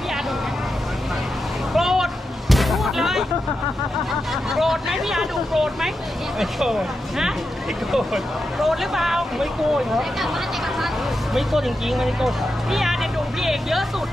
พี่ยาดูไหมโกรธพูดเลยโกรธไหมพี่ยาดูโกรธไหมไม่โกรธฮะไม่โกรธโกรธหรือเปล่าไม่โกรธครับไม่โกรธจริงๆไม่ได้โกรธพี่ยาเนี่ยดูพี่เอกเยอะสุด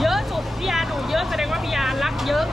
เยอะสุดพี่ยาดูเยอะแสดงว่าพี่ยารักเยอะ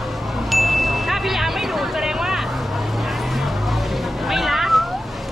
ถ้าพี่ยาไม่ดูแสดงว่า ไม่รัก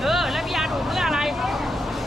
เออแล้วพี่ยาดูเพื่ออะไร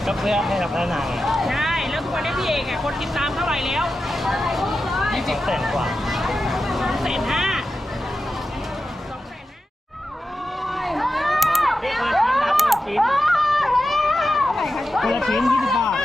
ก็เพื่อให้เราพัฒนาไงใช่ วทุกวันนี้พี่เอกอะคนติดตามเท่าไหร่แล้วสองแสนกว่าสองแสนห้าสองแสนห้านี่คนละชิ้นครับคนละชิ้นคนละชิ้นยี่สิบบาท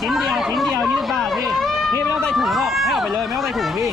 ชิ้นเดียวชิ้นเดียวยี่สิบบาทพี่พี่ไม่ต้องใส่ถุงหรอกให้ออกไปเลยไม่ต้องใส่ถุงพี่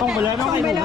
ส่งไปเลยไม่ต้องใส่ถุง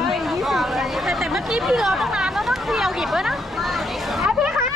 แต่แต่เมื่อกี้พี่รอตั้งนานแล้วนะพี่เอาหยิบไว้นะอะพี่คะ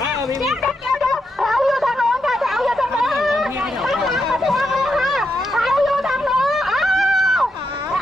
ถ้าเอาพี่เดี๋พี่ยวเดี๋ยวเดี๋ยวแถวอยู่ทางโน้นค่ะแถวอยู่ทางโน้นข้างหลังมาทางนี้ค่ะแถวอยู่ทางโน้นอ้าว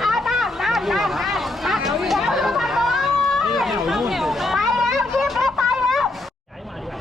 อ้าวนั่นนั่นนั่นนั่นนั่นแถวอยู่ทางโน้น นี่แถวนู่นอยู่ ไปแล้วหยิบแล้วไปแล้ว ย้ายมาดีกว่า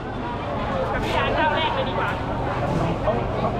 กับพี่ยาเจ้าแรกเลยดีกว่า เขา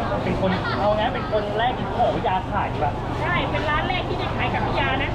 เขาเป็น คนเอางี้เป็นคนแรกที่ขอวิยาขายแบบใช่เป็นร้านแรกที่ได้ขายกับพี่ยานะ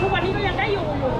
ทุกวันนี้ก็ยังได้อยู่อยู่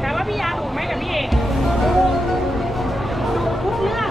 แต่ว่าพี่ยาถูกไหมกับพี่เอกทุกเรื่อง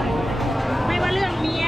ไม่ว่าเรื่องเมีย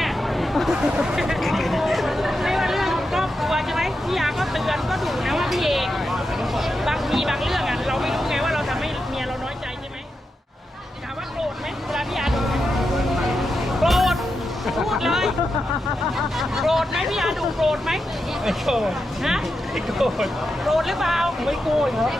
ไหมไม่โกรธฮะไม่โกรธโกรธหรือเปล่า ไม่โกรธครับ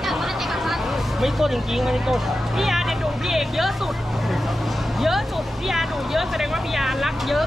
ไม่โกรธจริงๆไม่ได้โกรธครับพี่ยาเนี่ยดูพี่เอกเยอะสุด เยอะสุดพี่ยาดูเยอะแสดงว่าพี่ยารักเยอะ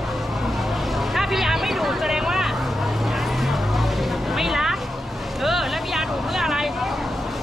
ถ้าพี่ยาไม่ดูแสดงว่า ไม่รัก เออ แล้วพี่ยาดูเพื่ออะไร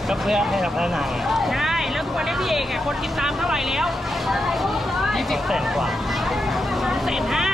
ก็เพื่อให้เราพัฒนาไงใช่ แล้วทุกวันนี้พี่เอกอะคนติดตามเท่าไหร่แล้วสองแสนกว่าสองแสนห้า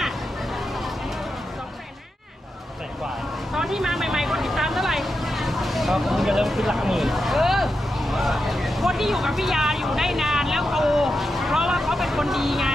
สองแสนห้า แสนกว่า ตอนที่มาใหม่ๆคนติดตามเท่าไหร่ ก็เพิ่งจะเริ่มขึ้นหลักหมื่น เออ คน ที่อยู่กับพี่ยาอยู่ได้นานแล้วโตเพราะว่าเขาเป็นคนดีไง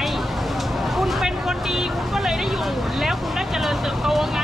คุณเป็นคนดีคุณก็เลยได้อยู่ แล้วคุณได้เจริญเติบโตไง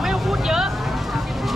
ไม่ต้องพูดเยอะ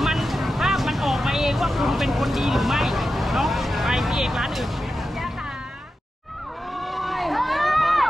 มันภาพมันออกมาเองว่าคุณเป็นคนดีหรือไม่ เนาะไปพี่เอกร้านอื่น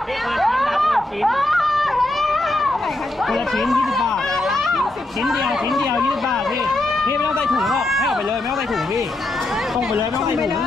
นี่คนละชิ้นครับคนละชิ้นคนละชิ้นยี่สิบบาท ชิ้นเดียวชิ้นเดียวยี่สิบบาทพี่ งองใส่ถุงหรอกให้ออกไปเลยไม่ต้องใส่ถุงพี่ส่งไปเลยไม่ต้องใส่ถุง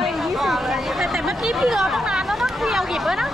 แต่แต่เมื่อกี้พี่รอตั้งนานแล้วนะพี่เอาหยิบไว้นะ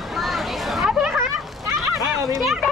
อะพี่คะเอาพี่เดี๋พี่ยวเดี๋